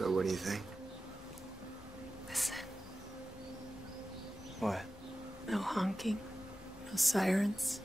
So what do you think? Listen, What? no honking, no sirens,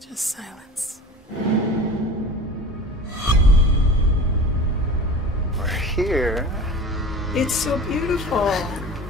just silence. We're here. It's so beautiful.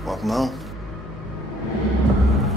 Welcome home.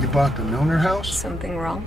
You bought the Milner house? Something wrong?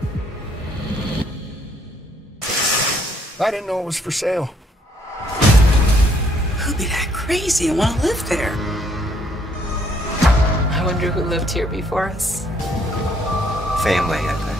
I didn't know it was for sale. Who'd be that crazy and want to live there? I wonder who lived here before us. Family, I think.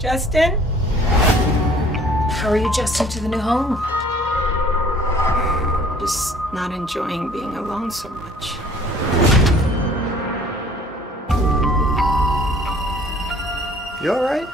Justin? How are you adjusting to the new home? Just not enjoying being alone so much. You all right?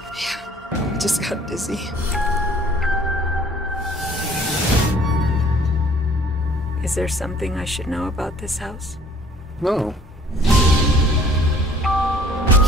I just got dizzy. Is there something I should know about this house? No.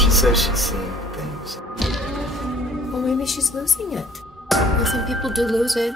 She says she's seeing things. Well, maybe she's losing it. Well, some people do lose it.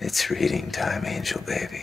It's reading time, Angel baby.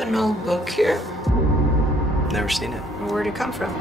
An old book here? Never seen it. Where'd it come from?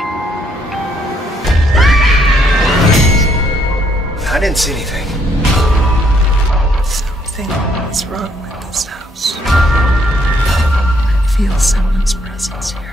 I didn't see anything. Something is wrong with this house. I feel someone's presence here.